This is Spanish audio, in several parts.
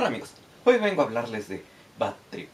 Hola amigos, hoy vengo a hablarles de Bad Trip,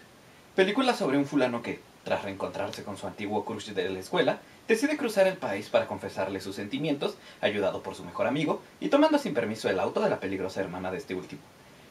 película sobre un fulano que, tras reencontrarse con su antiguo crush de la escuela, decide cruzar el país para confesarle sus sentimientos, ayudado por su mejor amigo y tomando sin permiso el auto de la peligrosa hermana de este último.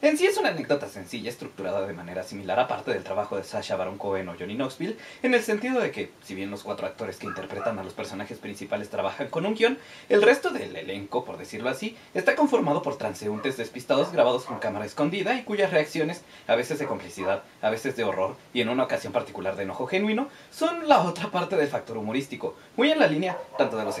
En sí es una anécdota sencilla, estructurada de manera similar a parte del trabajo de Sasha Baron Cohen o Johnny Knoxville, en el sentido de que, si bien los cuatro actores que interpretan a los personajes principales trabajan con un guion, el resto del elenco, por decirlo así, está conformado por transeúntes despistados grabados con cámara escondida y cuyas reacciones, a veces de complicidad, a veces de horror y en una ocasión particular de enojo genuino, son la otra parte del factor humorístico, muy en la línea tanto de los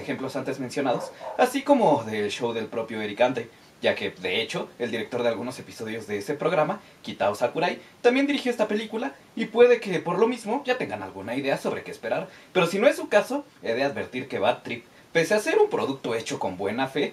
ejemplos antes mencionados, así como del show del propio Eric Andre ya que, de hecho, el director de algunos episodios de ese programa, Kitao Sakurai, también dirigió esta película y puede que por lo mismo ya tengan alguna idea sobre qué esperar, pero si no es su caso, he de advertir que Bad Trip, pese a ser un producto hecho con buena fe,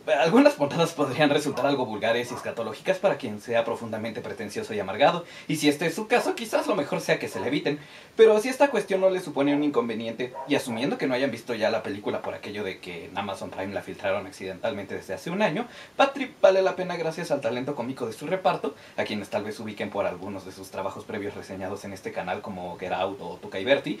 algunas portadas podrían resultar algo vulgares y escatológicas para quien sea profundamente pretencioso y amargado, y si este es su caso, quizás lo mejor sea que se le eviten. Pero si esta cuestión no le supone un inconveniente, y asumiendo que no hayan visto ya la película por aquello de que en Amazon Prime la filtraron accidentalmente desde hace un año, Patrick vale la pena gracias al talento cómico de su reparto, a quienes tal vez ubiquen por algunos de sus trabajos previos reseñados en este canal como Get Out o Tuca y Berti,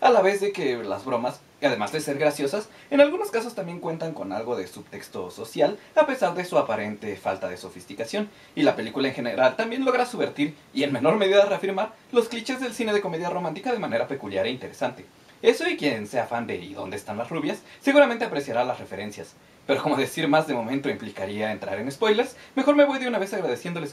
a la vez de que las bromas, además de ser graciosas, en algunos casos también cuentan con algo de subtexto social, a pesar de su aparente falta de sofisticación, y la película en general también logra subvertir y en menor medida reafirmar los clichés del cine de comedia romántica de manera peculiar e interesante. Eso y quien sea fan de ¿Y dónde están las rubias? seguramente apreciará las referencias. Pero como decir más de momento implicaría entrar en spoilers, mejor me voy de una vez agradeciéndoles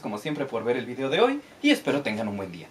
como siempre por ver el video de hoy y espero tengan un buen día.